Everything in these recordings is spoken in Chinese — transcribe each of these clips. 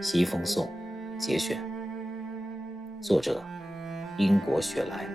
西风颂节选，作者英国雪莱。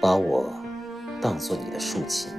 把我当做你的竖琴，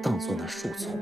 当做那树丛。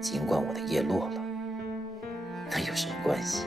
尽管我的叶落了，那有什么关系？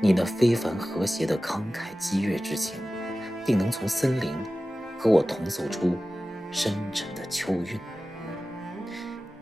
你那非凡和谐的慷慨激越之情，定能从森林和我同奏出深沉的秋韵，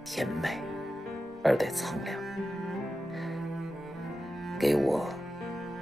甜美而带苍凉。给我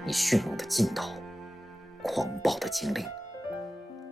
你迅猛的劲头，狂暴的精灵，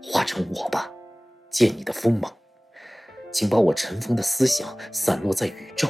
化成我吧，借你的锋芒，请把我尘封的思想散落在宇宙，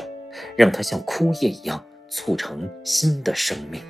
让它像枯叶一样促成新的生命。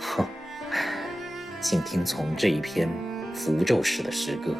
哼，请听从这一篇符咒式的诗歌，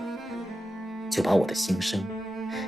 就把我的心声，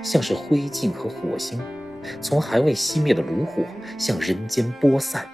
像是灰烬和火星，从还未熄灭的炉火向人间播散，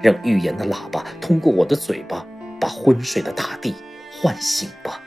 让预言的喇叭通过我的嘴巴，把昏睡的大地唤醒吧。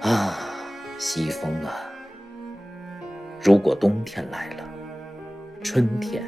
啊，西风啊，如果冬天来了，春天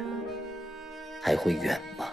还会远吗？